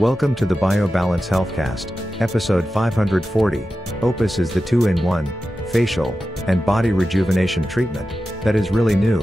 Welcome to the BioBalance Healthcast, episode 540. Opus is the two in one facial and body rejuvenation treatment that is really new.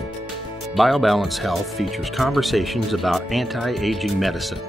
BioBalance Health features conversations about anti aging medicine.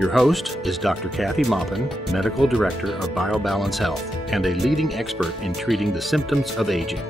Your host is Dr. Kathy Maupin, Medical Director of BioBalance Health and a leading expert in treating the symptoms of aging.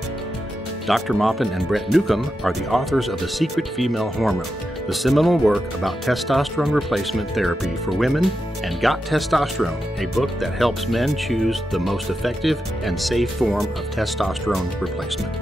Dr. Maupin and Brett Newcomb are the authors of The Secret Female Hormone, the seminal work about testosterone replacement therapy for women, and Got Testosterone, a book that helps men choose the most effective and safe form of testosterone replacement.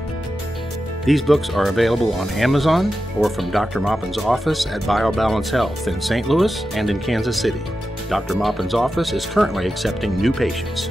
These books are available on Amazon or from Dr. Maupin's office at BioBalance Health in St. Louis and in Kansas City. Dr. Maupin's office is currently accepting new patients.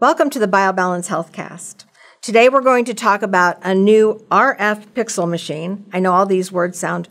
Welcome to the BioBalance Healthcast. Today we're going to talk about a new RF pixel machine. I know all these words sound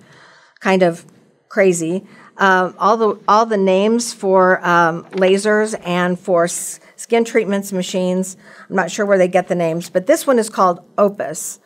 kind of crazy. Um, all the all the names for um, lasers and for s- skin treatments machines. I'm not sure where they get the names, but this one is called Opus,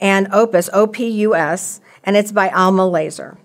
and Opus O P U S, and it's by Alma Laser.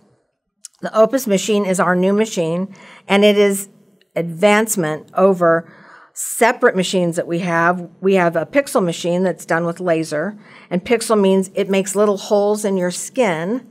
The Opus machine is our new machine, and it is advancement over separate machines that we have. We have a pixel machine that's done with laser, and pixel means it makes little holes in your skin,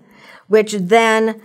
which then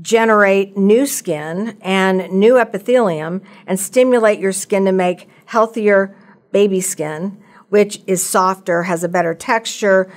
generate new skin and new epithelium and stimulate your skin to make healthier baby skin, which is softer, has a better texture,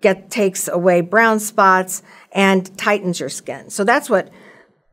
get, takes away brown spots, and tightens your skin. So that's what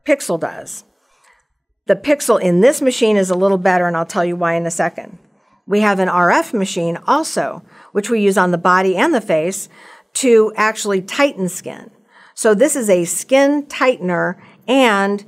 Pixel does. The Pixel in this machine is a little better, and I'll tell you why in a second. We have an RF machine also, which we use on the body and the face to actually tighten skin. So this is a skin tightener and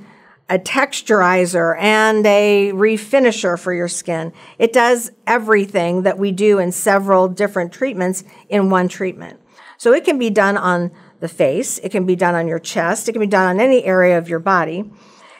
a texturizer and a refinisher for your skin. It does everything that we do in several different treatments in one treatment. So it can be done on the face, it can be done on your chest, it can be done on any area of your body.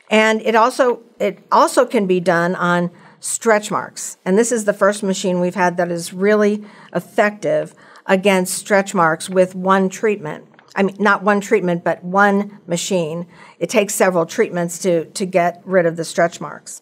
And it also it also can be done on stretch marks. And this is the first machine we've had that is really effective against stretch marks with one treatment. I mean, not one treatment, but one machine. It takes several treatments to, to get rid of the stretch marks.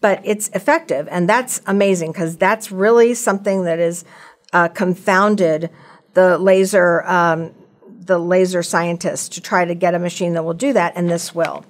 But it's effective, and that's amazing because that's really something that is uh, confounded the laser um, the laser scientists to try to get a machine that will do that, and this will.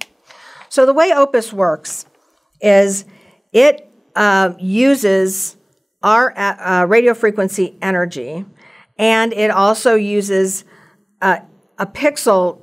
So the way Opus works is it uh, uses our uh, radio frequency energy, and it also uses uh, a pixel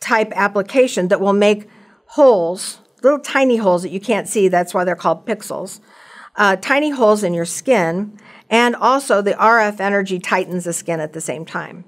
type application that will make holes, little tiny holes that you can't see. That's why they're called pixels. Uh, tiny holes in your skin, and also the RF energy tightens the skin at the same time.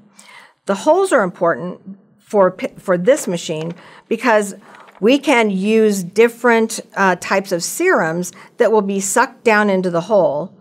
The holes are important for for this machine because we can use different uh, types of serums that will be sucked down into the hole,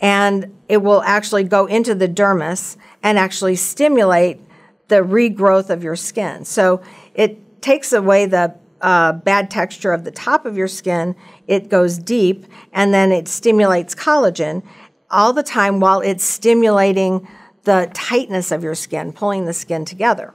and it will actually go into the dermis and actually stimulate the regrowth of your skin. So it takes away the uh, bad texture of the top of your skin. It goes deep, and then it stimulates collagen all the time while it's stimulating the tightness of your skin, pulling the skin together.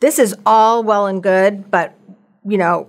This is all well and good, but you know,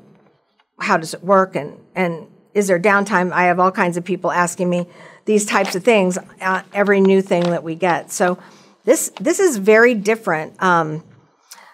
how does it work and, and is there downtime? I have all kinds of people asking me these types of things, uh, every new thing that we get. So this, this is very different. Um,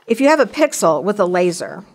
if you have a pixel with a laser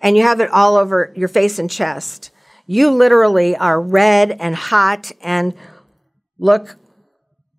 and you have it all over your face and chest, you literally are red and hot and look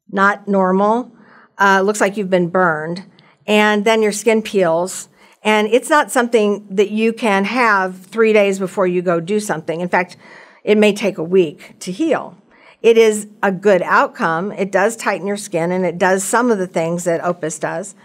not normal. Uh, looks like you've been burned. And then your skin peels. And it's not something that you can have three days before you go do something. In fact, it may take a week to heal. It is a good outcome. It does tighten your skin and it does some of the things that Opus does.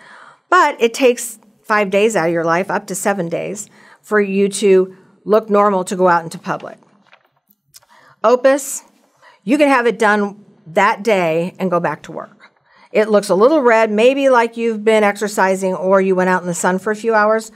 But it takes five days out of your life, up to seven days, for you to look normal to go out into public. Opus, you can have it done that day and go back to work. It looks a little red, maybe like you've been exercising or you went out in the sun for a few hours,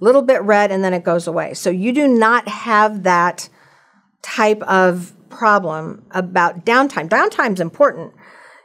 a little bit red, and then it goes away. So you do not have that type of problem about downtime. Downtime is important.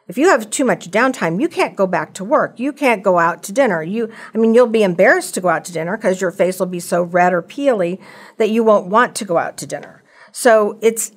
if you have too much downtime, you can't go back to work. You can't go out to dinner. You, I mean, you'll be embarrassed to go out to dinner because your face will be so red or peely that you won't want to go out to dinner. So it's,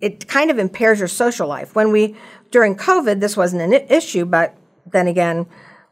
it kind of impairs your social life. When we, during COVID, this wasn't an issue, but then again,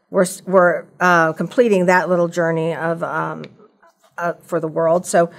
we're, we're uh, completing that little journey of, um, uh, for the world. So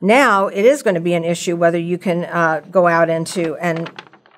now it is going to be an issue whether you can uh, go out into and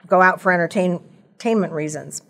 go out for entertain, entertainment reasons.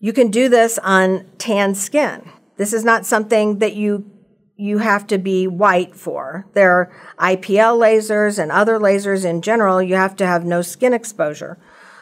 You can do this on tan skin. This is not something that you you have to be white for. There are IPL lasers and other lasers in general, you have to have no skin exposure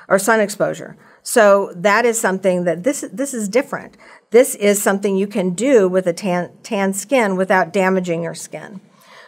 or sun exposure. So that is something that this this is different. This is something you can do with a tan tan skin without damaging your skin.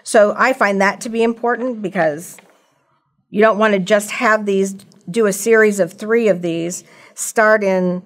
So I find that to be important because you don't want to just have these do a series of three of these, start in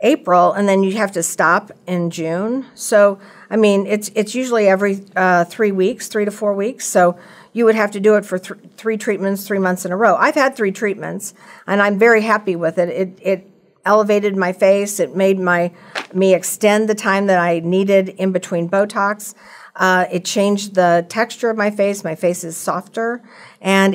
April, and then you have to stop in June. So, I mean, it's it's usually every uh, three weeks, three to four weeks. So you would have to do it for th- three treatments, three months in a row. I've had three treatments, and I'm very happy with it. It it elevated my face. It made my me extend the time that I needed in between Botox. Uh, it changed the texture of my face. My face is softer, and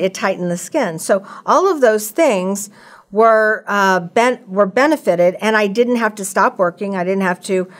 it tightened the skin. So all of those things were uh, were benefited, and I didn't have to stop working. I didn't have to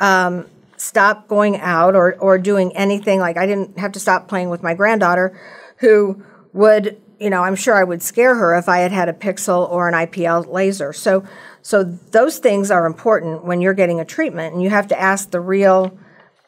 um, stop going out or or doing anything. Like I didn't have to stop playing with my granddaughter, who would you know I'm sure I would scare her if I had had a pixel or an IPL laser. So so those things are important when you're getting a treatment, and you have to ask the real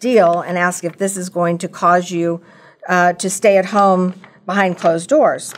deal and ask if this is going to cause you uh, to stay at home behind closed doors.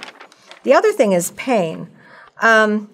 The other thing is pain. Um,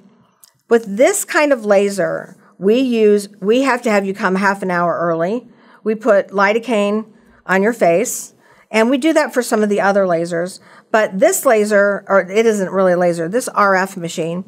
with this kind of laser, we use we have to have you come half an hour early. We put lidocaine on your face, and we do that for some of the other lasers. But this laser, or it isn't really a laser, this RF machine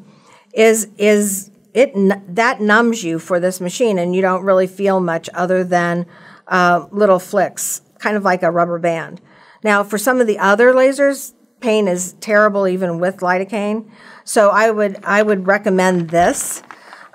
is is it that numbs you for this machine, and you don't really feel much other than uh, little flicks, kind of like a rubber band. Now, for some of the other lasers, pain is terrible even with lidocaine. So I would I would recommend this.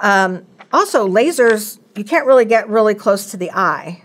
Um, also, lasers you can't really get really close to the eye.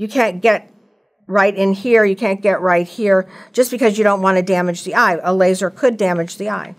You can't get right in here. You can't get right here just because you don't want to damage the eye. A laser could damage the eye.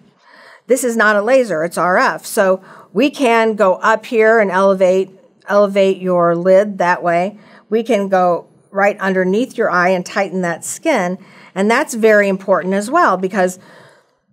This is not a laser; it's RF. So we can go up here and elevate elevate your lid that way we can go right underneath your eye and tighten that skin. And that's very important as well because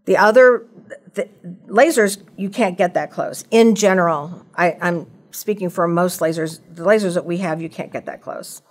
the other the lasers, you can't get that close. In general, I, am speaking for most lasers, the lasers that we have, you can't get that close.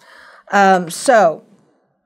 Um, so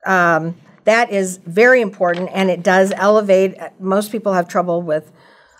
um, that is very important and it does elevate. Most people have trouble with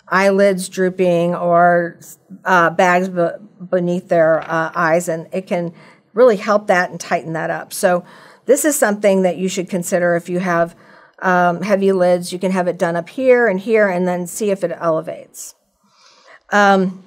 eyelids drooping or uh, bags beneath their uh, eyes, and it can really help that and tighten that up. So this is something that you should consider if you have um, heavy lids. You can have it done up here and here and then see if it elevates. Um,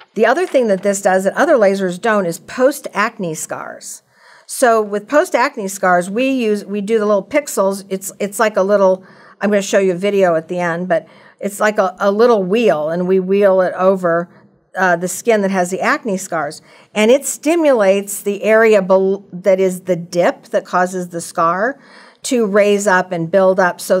the other thing that this does that other lasers don't is post acne scars. So with post acne scars, we use we do the little pixels. It's it's like a little. I'm going to show you a video at the end, but it's like a, a little wheel, and we wheel it over uh, the skin that has the acne scars, and it stimulates the area that is the dip that causes the scar to raise up and build up so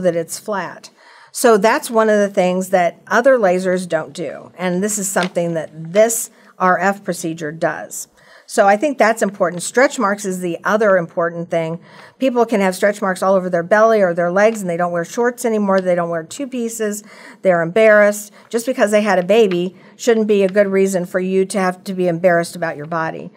that it's flat. So that's one of the things that other lasers don't do, and this is something that this RF procedure does. So I think that's important. Stretch marks is the other important thing. People can have stretch marks all over their belly or their legs and they don't wear shorts anymore. They don't wear two pieces. They're embarrassed. Just because they had a baby shouldn't be a good reason for you to have to be embarrassed about your body.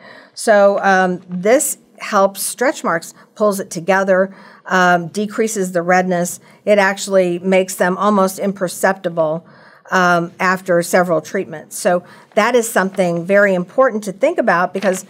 So um, this helps stretch marks, pulls it together, um, decreases the redness. It actually makes them almost imperceptible um, after several treatments. So that is something very important to think about because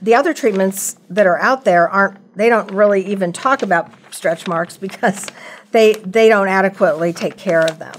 the other treatments that are out there aren't they don't really even talk about stretch marks because they they don't adequately take care of them.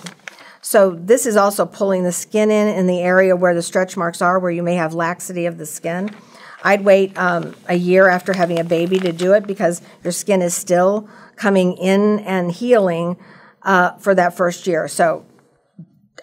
So this is also pulling the skin in in the area where the stretch marks are, where you may have laxity of the skin. I'd wait um, a year after having a baby to do it because your skin is still coming in and healing uh, for that first year. So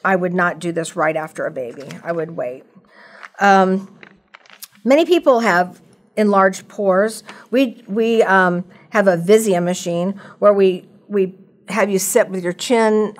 I would not do this right after a baby. I would wait. Um, many people have enlarged pores. We we um, have a Visia machine where we we have you sit with your chin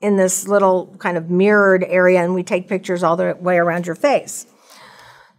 in this little kind of mirrored area, and we take pictures all the way around your face.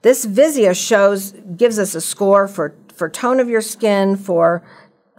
This Visia shows gives us a score for for tone of your skin, for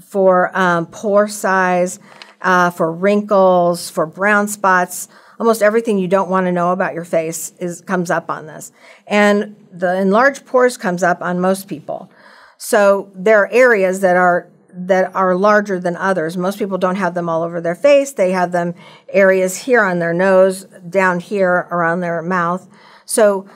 for um, pore size, uh, for wrinkles, for brown spots. Almost everything you don't want to know about your face is comes up on this, and the enlarged pores comes up on most people. So there are areas that are that are larger than others. Most people don't have them all over their face. They have them areas here on their nose, down here around their mouth. So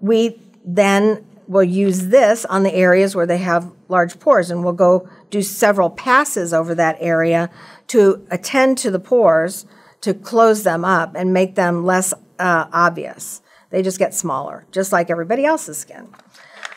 we then we'll use this on the areas where they have large pores and we'll go do several passes over that area to attend to the pores to close them up and make them less uh, obvious. They just get smaller, just like everybody else's skin.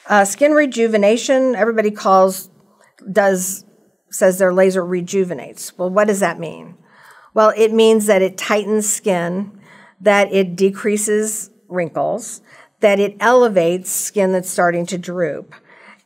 Uh, skin rejuvenation, everybody calls, does, says their laser rejuvenates. Well, what does that mean? Well, it means that it tightens skin, that it decreases wrinkles, that it elevates skin that's starting to droop,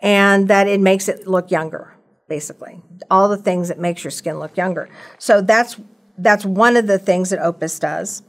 and that it makes it look younger, basically. All the things that makes your skin look younger. So that's that's one of the things that Opus does.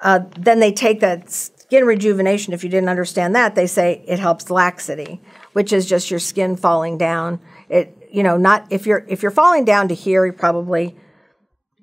Uh, then they take that skin rejuvenation. If you didn't understand that, they say it helps laxity, which is just your skin falling down. It you know not if you're if you're falling down to here, you probably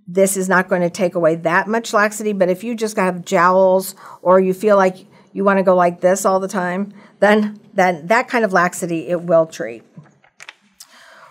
this is not going to take away that much laxity. But if you just have jowls or you feel like you want to go like this all the time, then then that kind of laxity it will treat.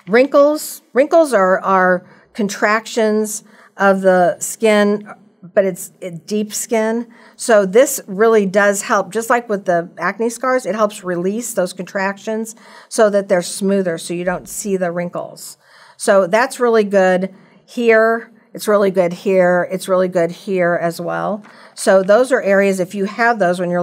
Wrinkles, wrinkles are are contractions of the skin, but it's it, deep skin. So this really does help, just like with the acne scars, it helps release those contractions so that they're smoother, so you don't see the wrinkles. So that's really good here. It's really good here. It's really good here as well. So those are areas, if you have those when you're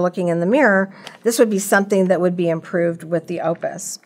looking in the mirror, this would be something that would be improved with the Opus.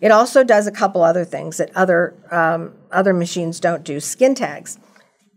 It also does a couple other things that other, um, other machines don't do. Skin tags.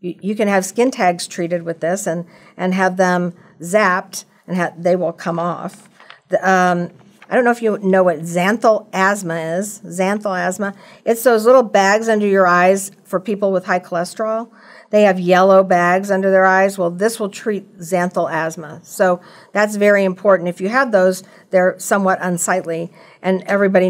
You, you, can have skin tags treated with this and, and have them zapped and ha- they will come off. The, um, I don't know if you know what xanthelasma is. Xanthelasma. It's those little bags under your eyes for people with high cholesterol. They have yellow bags under their eyes. Well, this will treat xanthelasma. So that's very important. If you have those, they're somewhat unsightly, and everybody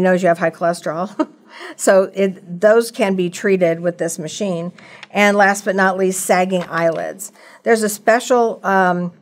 knows you have high cholesterol. so it, those can be treated with this machine. And last but not least, sagging eyelids. There's a special, um,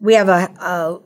we have a, a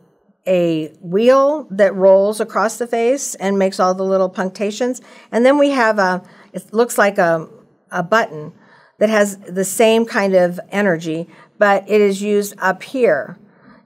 a wheel that rolls across the face and makes all the little punctations. And then we have a, it looks like a, a button that has the same kind of energy, but it is used up here.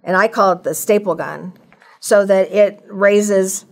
And I call it the staple gun, so that it raises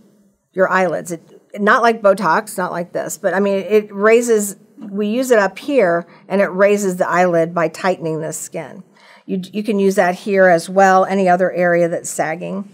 your eyelids. It, not like Botox, not like this, but I mean, it raises, we use it up here, and it raises the eyelid by tightening the skin. You, you can use that here as well, any other area that's sagging.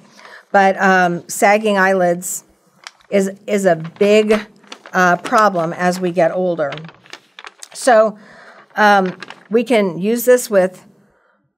But um, sagging eyelids is, is a big uh, problem as we get older. So um, we can use this with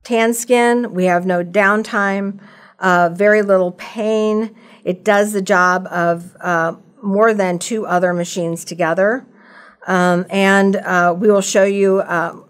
tan skin. We have no downtime, uh, very little pain. It does the job of uh, more than two other machines together. Um, and uh, we will show you um,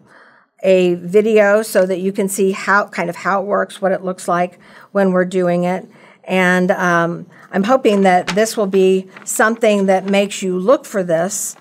a video so that you can see how kind of how it works, what it looks like when we're doing it. And um, I'm hoping that this will be something that makes you look for this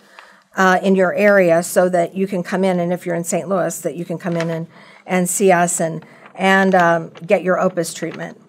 uh, in your area so that you can come in, and if you're in St. Louis, that you can come in and, and see us and, and um, get your OPUS treatment.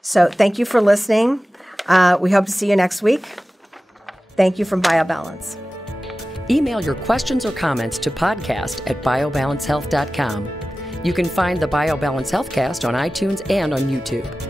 So thank you for listening. Uh, we hope to see you next week. Thank you from BioBalance. Email your questions or comments to podcast at biobalancehealth.com. You can find the BioBalance Healthcast on iTunes and on YouTube.